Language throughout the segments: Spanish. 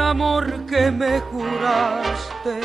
amor que me juraste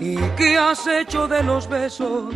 y qué has hecho de los besos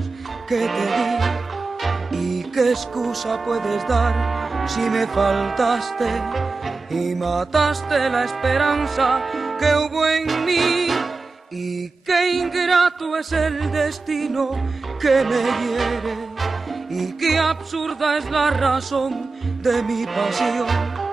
que te di. Y qué excusa puedes dar si me faltaste y mataste la esperanza que hubo en mí y qué ingrato es el destino que me hiere y qué absurda es la razón de mi pasión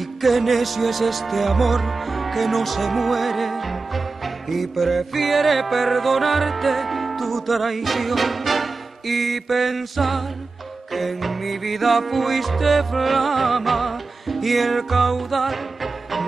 y qué necio es este amor que no se muere y prefiere perdonarte tu traición y pensar que en mi vida fuiste flama y el caudal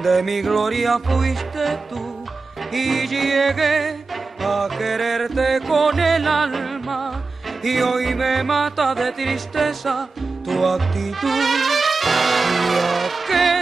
de mi gloria fuiste tú y llegué a quererte con el alma y hoy me mata de tristeza tu actitud. ¿Y a qué debo dime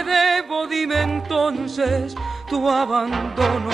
entonces tu abandono?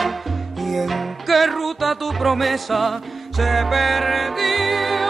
¿Y en qué ruta tu promesa se perdió?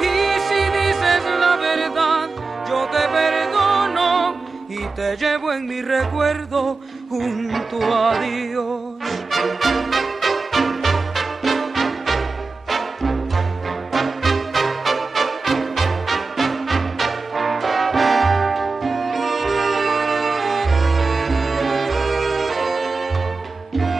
Y si dices la verdad, yo te perdono y te llevo en mi recuerdo junto a Dios.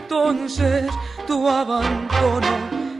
Entonces tu abandono?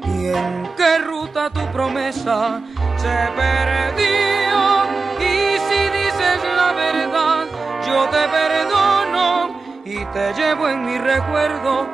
¿Y en qué ruta tu promesa se perdió? Y si dices la verdad, yo te perdono y te llevo en mi recuerdo